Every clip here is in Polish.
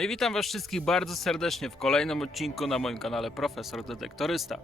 No i witam Was wszystkich bardzo serdecznie w kolejnym odcinku na moim kanale Profesor Detektorysta.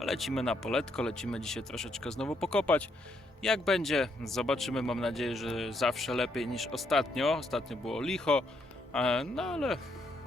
Lecimy na poletko, lecimy dzisiaj troszeczkę znowu pokopać. Jak będzie, zobaczymy. Mam nadzieję, że zawsze lepiej niż ostatnio. Ostatnio było licho, e, no ale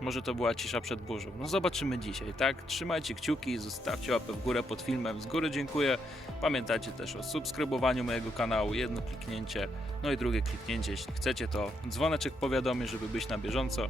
może to była cisza przed burzą. No zobaczymy dzisiaj, tak? Trzymajcie kciuki, zostawcie łapę w górę pod filmem. Z góry dziękuję. Pamiętajcie też o subskrybowaniu mojego kanału. Jedno kliknięcie, no i drugie kliknięcie. Jeśli chcecie, to dzwoneczek powiadomi, żeby być na bieżąco.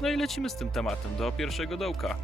No i lecimy z tym tematem do pierwszego dołka.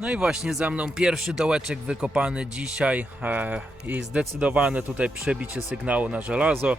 No i właśnie za mną pierwszy dołeczek wykopany dzisiaj e, i zdecydowane tutaj przebicie sygnału na żelazo.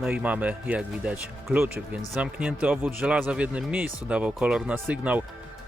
No i mamy, jak widać, kluczyk, więc zamknięty obwód żelaza w jednym miejscu dawał kolor na sygnał,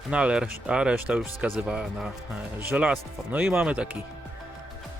no a reszta już wskazywała na e, żelastwo. No i mamy taki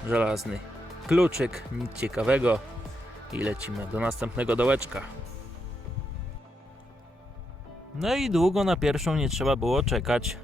żelazny kluczyk, nic ciekawego i lecimy do następnego dołeczka. No i długo na pierwszą nie trzeba było czekać.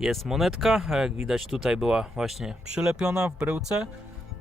Jest monetka, a jak widać tutaj była właśnie przylepiona w bryłce,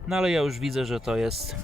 no ale ja już widzę, że to jest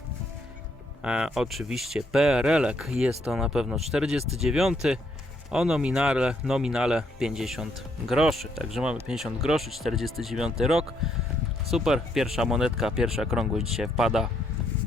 e, oczywiście PRL-ek. Jest to na pewno 49 o nominale, nominale 50 groszy. Także mamy 50 groszy, 49 rok. Super, pierwsza monetka, pierwsza krągłość dzisiaj wpada.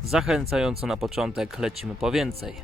Zachęcająco na początek, lecimy po więcej.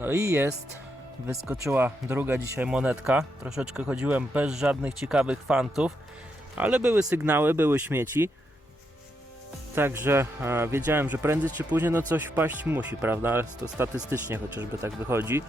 No i jest. Wyskoczyła druga dzisiaj monetka. Troszeczkę chodziłem bez żadnych ciekawych fantów, ale były sygnały, były śmieci. Także e, wiedziałem, że prędzej czy później no coś wpaść musi, prawda? To statystycznie chociażby tak wychodzi.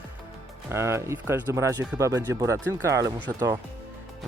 E, I w każdym razie chyba będzie boratynka, ale muszę to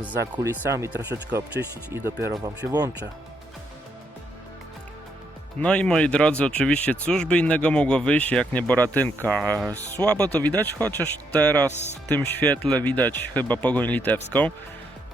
za kulisami troszeczkę obczyścić i dopiero Wam się włączę. No i moi drodzy, oczywiście cóż by innego mogło wyjść jak nie boratynka. Słabo to widać, chociaż teraz w tym świetle widać chyba pogoń litewską.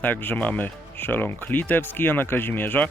Także mamy szeląg litewski Jana Kazimierza.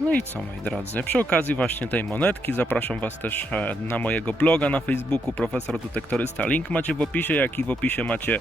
No i co moi drodzy, przy okazji właśnie tej monetki zapraszam Was też e, na mojego bloga na Facebooku Profesor Detektorysta. Link macie w opisie, jak i w opisie macie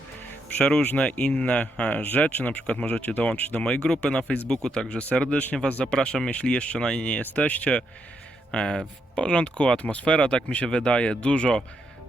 przeróżne inne e, rzeczy. Na przykład możecie dołączyć do mojej grupy na Facebooku, także serdecznie Was zapraszam, jeśli jeszcze na niej nie jesteście. E, W porządku, atmosfera, tak mi się wydaje, dużo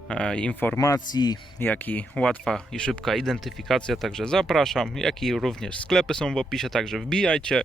e, informacji, jak i łatwa i szybka identyfikacja, także zapraszam, jak i również sklepy są w opisie, także wbijajcie,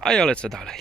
a ja lecę dalej.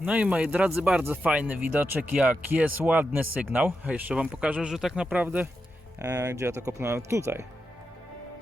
No i moi drodzy, bardzo fajny widoczek, jak jest ładny sygnał. A jeszcze Wam pokażę, że tak naprawdę, e, gdzie ja to kopnąłem, tutaj.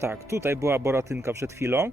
Tak, tutaj była boratynka przed chwilą.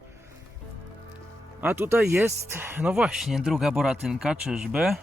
A tutaj jest, no właśnie, druga boratynka, czyżby?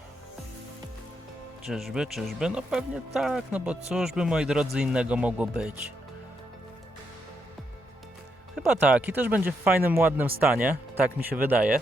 Czyżby, czyżby? No pewnie tak, no bo cóż by, moi drodzy, innego mogło być. Chyba tak, i też będzie w fajnym, ładnym stanie, tak mi się wydaje.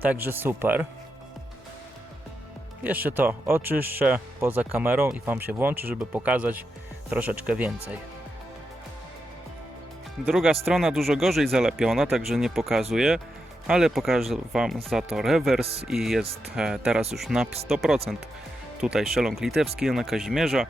Także super. Jeszcze to oczyszczę poza kamerą i Wam się włączy, żeby pokazać troszeczkę więcej. Druga strona dużo gorzej zalepiona, także nie pokazuję, ale pokażę Wam za to rewers i jest e, teraz już na 100%. Tutaj szeląg litewski Jana Kazimierza.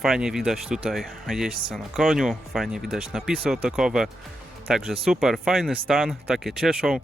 Fajnie widać tutaj jeźdźca na koniu, fajnie widać napisy otokowe. Także super, fajny stan, takie cieszą.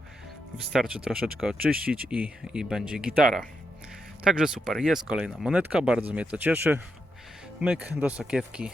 Wystarczy troszeczkę oczyścić i, i będzie gitara. Także super, jest kolejna monetka, bardzo mnie to cieszy. Myk do sakiewki.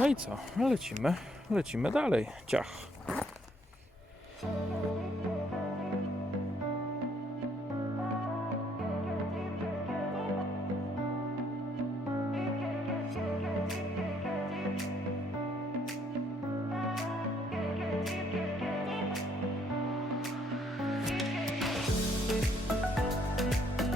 No i co? Lecimy, lecimy dalej. Ciach.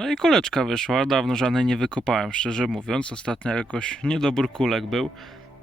No i kuleczka wyszła, dawno żadnej nie wykopałem, szczerze mówiąc. Ostatnio jakoś niedobór kulek był.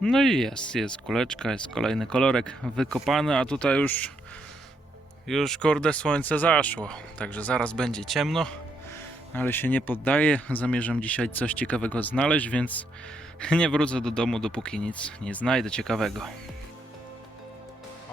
No i jest, jest kuleczka, jest kolejny kolorek wykopany, a tutaj już już kurde słońce zaszło, także zaraz będzie ciemno, ale się nie poddaję. Zamierzam dzisiaj coś ciekawego znaleźć, więc nie wrócę do domu, dopóki nic nie znajdę ciekawego.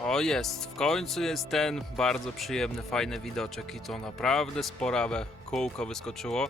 O jest, w końcu jest ten bardzo przyjemny, fajny widoczek i to naprawdę sporawe kółko wyskoczyło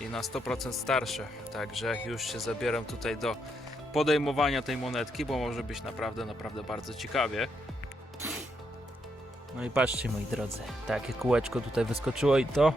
i na 100% starsze. Także już się zabieram tutaj do podejmowania tej monetki, bo może być naprawdę, naprawdę bardzo ciekawie. No i patrzcie moi drodzy, takie kółeczko tutaj wyskoczyło i to,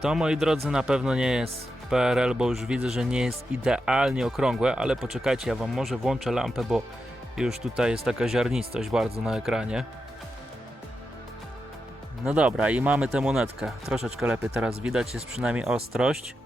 to moi drodzy na pewno nie jest PRL, bo już widzę, że nie jest idealnie okrągłe, ale poczekajcie, ja wam może włączę lampę, bo już tutaj jest taka ziarnistość bardzo na ekranie. No dobra, i mamy tę monetkę. Troszeczkę lepiej teraz widać, jest przynajmniej ostrość.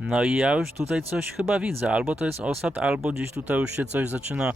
No i ja już tutaj coś chyba widzę. Albo to jest osad, albo gdzieś tutaj już się coś zaczyna.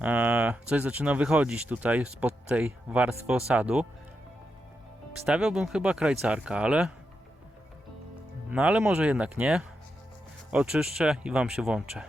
E, coś zaczyna wychodzić tutaj spod tej warstwy osadu. Stawiałbym chyba krajcarka, ale. No ale może jednak nie. Oczyszczę i wam się włączę.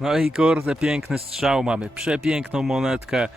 No i kurde, piękny strzał mamy, przepiękną monetkę.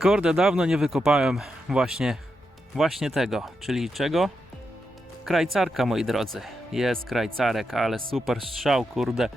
Kurde, dawno nie wykopałem właśnie, właśnie tego, czyli czego? Krajcarka, moi drodzy. Jest krajcarek, ale super strzał, kurde.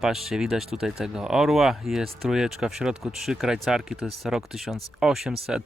Patrzcie, widać tutaj tego orła, jest trójeczka w środku, trzy krajcarki, to jest rok 1800.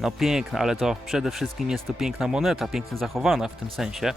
No piękna, ale to przede wszystkim jest to piękna moneta, pięknie zachowana w tym sensie.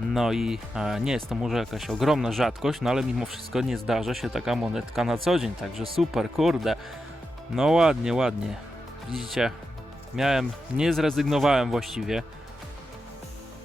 No i nie jest to może jakaś ogromna rzadkość, no ale mimo wszystko nie zdarza się taka monetka na co dzień, także super, kurde. No ładnie, ładnie. Widzicie, miałem, nie zrezygnowałem właściwie.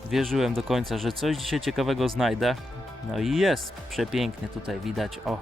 Wierzyłem do końca, że coś dzisiaj ciekawego znajdę. No i jest przepięknie tutaj widać, o,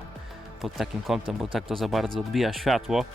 pod takim kątem, bo tak to za bardzo odbija światło.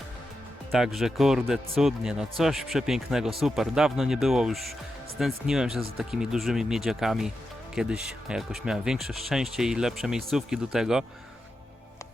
Także kurde, cudnie, no coś przepięknego, super. Dawno nie było już, stęskniłem się za takimi dużymi miedziakami. Kiedyś jakoś miałem większe szczęście i lepsze miejscówki do tego.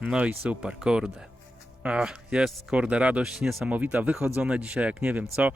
No i super, kurde. Ach, jest, kurde, radość niesamowita, wychodzone dzisiaj jak nie wiem co.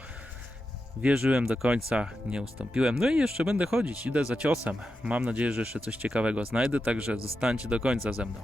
Wierzyłem do końca, nie ustąpiłem. No i jeszcze będę chodzić, idę za ciosem. Mam nadzieję, że jeszcze coś ciekawego znajdę, także zostańcie do końca ze mną.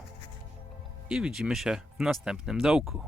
I widzimy się w następnym dołku.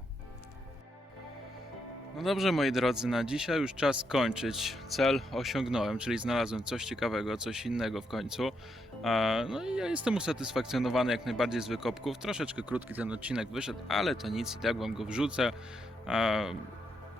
No dobrze, moi drodzy, na dzisiaj już czas kończyć. Cel osiągnąłem, czyli znalazłem coś ciekawego, coś innego w końcu. No i ja jestem usatysfakcjonowany jak najbardziej z wykopków. Troszeczkę krótki ten odcinek wyszedł, ale to nic, i tak wam go wrzucę.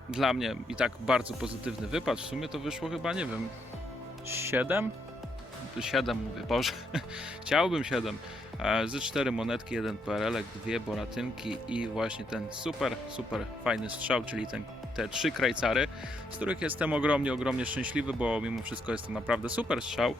Dla mnie i tak bardzo pozytywny wypad. W sumie to wyszło chyba, nie wiem, 7? 7 mówię, Boże. Chciałbym 7. E, Ze 4 monetki, jeden PRL, dwie boratynki i właśnie ten super, super fajny strzał, czyli ten, te trzy krajcary, z których jestem ogromnie, ogromnie szczęśliwy, bo mimo wszystko jest to naprawdę super strzał.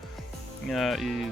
E, I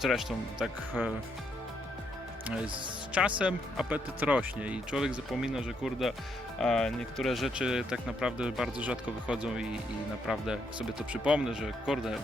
zresztą tak e, z czasem apetyt rośnie i człowiek zapomina, że kurde, e, niektóre rzeczy tak naprawdę bardzo rzadko wychodzą i, i naprawdę sobie to przypomnę, że kurde,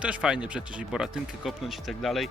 też fajnie przecież i boratynkę kopnąć i tak dalej.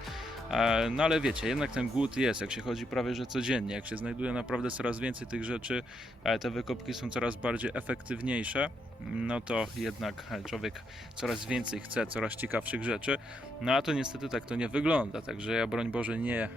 E, No ale wiecie, jednak ten głód jest, jak się chodzi prawie że codziennie, jak się znajduje naprawdę coraz więcej tych rzeczy, e, te wykopki są coraz bardziej efektywniejsze, no to jednak e, człowiek coraz więcej chce, coraz ciekawszych rzeczy. No a to niestety tak to nie wygląda, także ja broń Boże nie,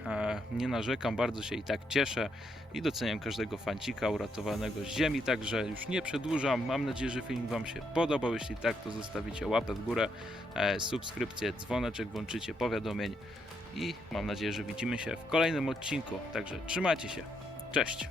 nie narzekam, bardzo się i tak cieszę i doceniam każdego fancika uratowanego z ziemi, także już nie przedłużam. Mam nadzieję, że film Wam się podobał. Jeśli tak, to zostawicie łapę w górę, subskrypcję, dzwoneczek, włączycie powiadomień i mam nadzieję, że widzimy się w kolejnym odcinku. Także trzymajcie się. Cześć.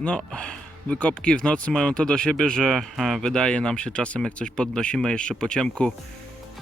No, wykopki w nocy mają to do siebie, że e, wydaje nam się czasem, jak coś podnosimy jeszcze po ciemku,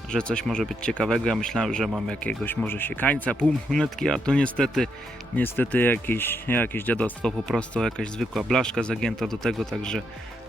że coś może być ciekawego. Ja myślałem, że mam jakiegoś może siekańca, pół monetki, a to niestety, niestety jakieś, jakieś dziadostwo, po prostu jakaś zwykła blaszka zagięta do tego, także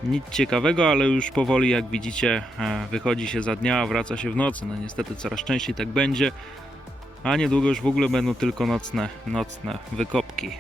nic ciekawego, ale już powoli, jak widzicie, e, wychodzi się za dnia, a wraca się w nocy. No niestety coraz częściej tak będzie, a niedługo już w ogóle będą tylko nocne, nocne wykopki.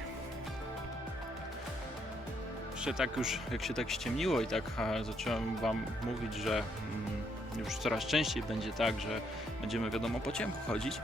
Tak już, jak się tak ściemniło i tak e, zacząłem Wam mówić, że mm, już coraz częściej będzie tak, że będziemy wiadomo po ciemku chodzić,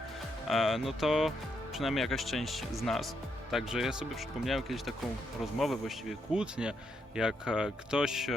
e, no to przynajmniej jakaś część z nas. Także ja sobie przypomniałem kiedyś taką rozmowę, właściwie kłótnię, jak e, ktoś e,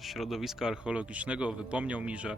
z środowiska archeologicznego wypomniał mi, że,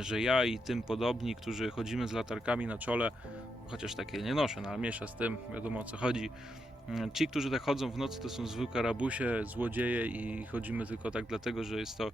że ja i tym podobni, którzy chodzimy z latarkami na czole, chociaż takie nie noszę, no ale mniejsza z tym, wiadomo o co chodzi. Mm, Ci, którzy tak chodzą w nocy, to są zwykłe rabusie, złodzieje i chodzimy tylko tak dlatego, że jest to,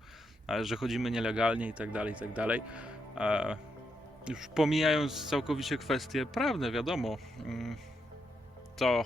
że chodzimy nielegalnie i tak dalej, i tak dalej. Już pomijając całkowicie kwestie prawne, wiadomo, mm, to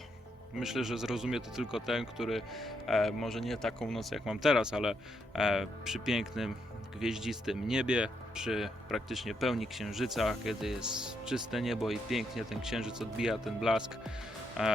myślę, że zrozumie to tylko ten, który e, może nie taką noc jak mam teraz, ale e, przy pięknym, gwieździstym niebie, przy praktycznie pełni księżyca, kiedy jest czyste niebo i pięknie ten księżyc odbija ten blask,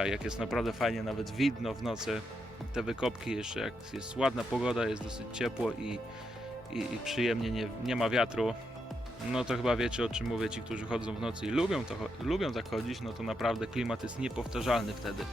jak jest naprawdę fajnie nawet widno w nocy te wykopki, jeszcze jak jest ładna pogoda, jest dosyć ciepło i, i, i przyjemnie, nie, nie ma wiatru, no to chyba wiecie o czym mówię, ci, którzy chodzą w nocy i lubią, to, lubią tak chodzić, no to naprawdę klimat jest niepowtarzalny wtedy.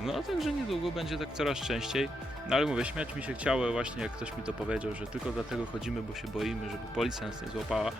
No także niedługo będzie tak coraz częściej. No ale mówię, śmiać mi się chciało właśnie jak ktoś mi to powiedział, że tylko dlatego chodzimy, bo się boimy, żeby policja nas nie złapała.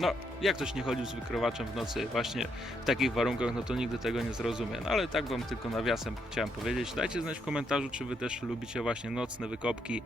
No, jak ktoś nie chodził z wykrowaczem w nocy właśnie w takich warunkach, no to nigdy tego nie zrozumie. No ale tak wam tylko nawiasem chciałem powiedzieć. Dajcie znać w komentarzu, czy wy też lubicie właśnie nocne wykopki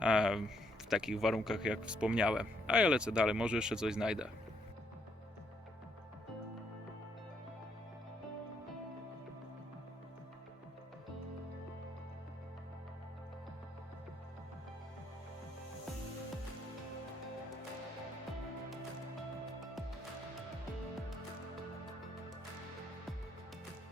e, w takich warunkach, jak wspomniałem. A ja lecę dalej, może jeszcze coś znajdę.